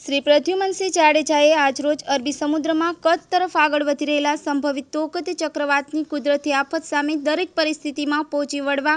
શ્રી પ્રદ્યુમનસિંહ જાડેજાએ આજરોજ અરબી સમુદ્રમાં કચ્છ તરફ આગળ વધી રહેલા સંભવિત તોકત ચક્રવાતની કુદરતી આફત સામે દરેક પરિસ્થિતિમાં પહોંચી વળવા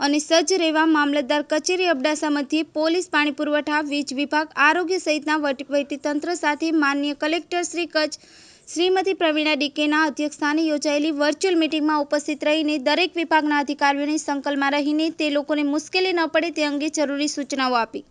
અને સજ્જ રહેવા મામલતદાર કચેરી અબડાસા મધ્યે પોલીસ પાણી પુરવઠા વીજ વિભાગ આરોગ્ય સહિતના વહીવટીતંત્ર સાથે માનનીય કલેક્ટર શ્રી કચ્છ શ્રીમતી પ્રવીણા ડીકેના અધ્યક્ષસ્થાને યોજાયેલી વર્ચ્યુઅલ મિટિંગમાં ઉપસ્થિત રહીને દરેક વિભાગના અધિકારીઓને સંકલમાં રહીને તે લોકોને મુશ્કેલી ન પડે તે અંગે જરૂરી સૂચનાઓ આપી.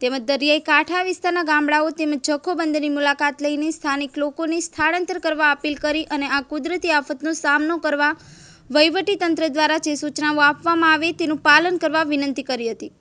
તેમજ દરિયાઈ કાંઠા વિસ્તારના ગામડાઓ તેમજ જખો બંદરની મુલાકાત લઈને સ્થાનિક લોકોને સ્થળાંતર કરવા અપીલ કરી અને આ કુદરતી આફતનો સામનો કરવા વહીવટી તંત્ર દ્વારા જે સૂચનાઓ આપવામાં આવે તેનું પાલન કરવા વિનંતી કરી હતી.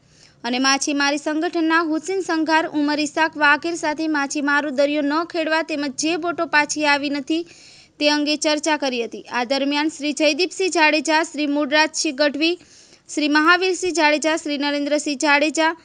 અને માછીમારી સંગઠનના હુસેન સંઘાર ઉમર ઇસાક વાઘેર સાથે માછીમારો દરિયો ન ખેડવા તેમજ જે બોટો પાછી આવી નથી તે અંગે ચર્ચા કરી હતી. આ દરમિયાન શ્રી જયદીપસિંહ જાડેજા, શ્રી મૂળરાજસિંહ ગઢવી, શ્રી મહાવીરસિંહ જાડેજા, શ્રી નરેન્દ્રસિંહ જાડેજા,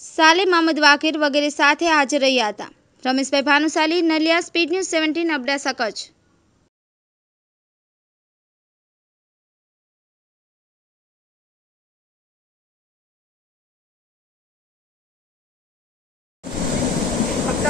સાલેમ અહમદ વાઘેર વગેરે સાથે હાજર રહ્યા હતા. Rameshbhai Bhanushali, Naliya speed news seventeen, Abdasa Kutch.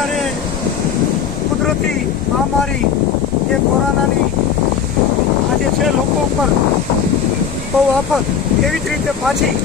અત્યારે કુદરતી મહામારી જે કોરોનાની આજે છે લોકો ઉપર બહુ આફત એવી જ રીતે પાછી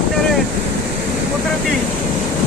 અત્યારે કુદરતી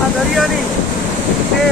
આ દરિયાની જે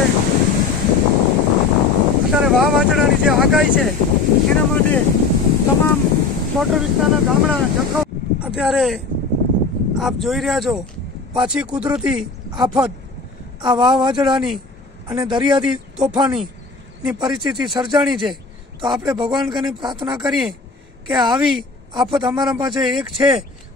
અત્યારે વાવાઝોડાની જે આગાહી છે, એના માટે તમામ મોટર વિસ્તારના ગામડા જખો અત્યારે આપ જોઈ રહ્યા છો, પાછી કુદરતી આફત, આ વાવાઝોડાની અને દરિયાથી તોફાનીની પરિસ્થિતિ સર્જાણી છે, તો આપણે ભગવાન કને પ્રાર્થના કરીએ કે આવી આફત અમારા પાસે એક છે,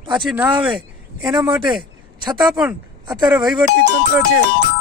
પાછી ના આવે. એના માટે છતાં પણ અત્યારે વહીવટી તંત્ર છે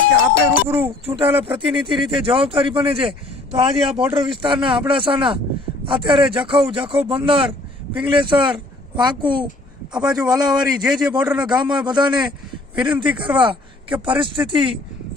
કે આપણે રૂબરૂ ચૂંટાયેલા પ્રતિનિધિ રીતે જવાબદારી બને છે. તો આજે આ બોર્ડર વિસ્તારના અબડાસાના અત્યારે જખૌ જખૌ બંદર પિંગલેસર, વાંકુ, આ બાજુ વાલાવારી જે જે બોર્ડરના ગામમાં બધાને વિનંતી કરવા કે પરિસ્થિતિ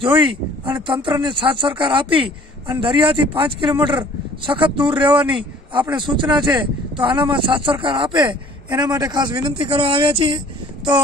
જોઈ અને તંત્રને સાથ સરકાર આપી અને દરિયાથી પાંચ કિલોમીટર સખત દૂર રહેવાની આપણે સૂચના છે, તો આનામાં સાથ સરકાર આપે. એના માટે ખાસ વિનંતી કરવા આવ્યા છીએ. તો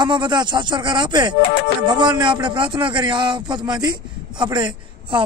આમાં બધા સાથ સરકાર આપે અને ભગવાનને આપણે પ્રાર્થના કરી આ આફતમાંથી આપણે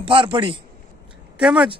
પાર પડી. તેમજ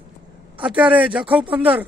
અત્યારે જખૌ પંદર,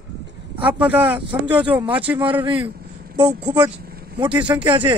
આપ બધા સમજો છો, માછીમારોની બહુ ખૂબ જ મોટી સંખ્યા છે.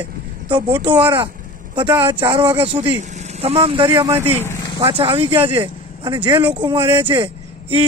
તો બોટોવાળા બધા ચાર વાગ્યા સુધી તમામ દરિયામાંથી પાછા આવી ગયા છે અને જે લોકોમાં રહે છે એ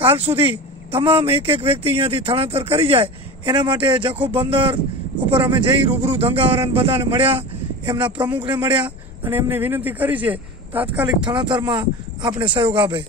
કાલ સુધી તમામ એક એક વ્યક્તિ અહીંયાથી સ્થળાંતર કરી જાય. એના માટે જખો બંદર ઉપર અમે જઈ રૂબરૂ ધંગાવાળાને બધાને મળ્યા, એમના પ્રમુખને મળ્યા અને એમને વિનંતી કરી છે, તાત્કાલિક સ્થળાંતરમાં આપણે સહયોગ આપે.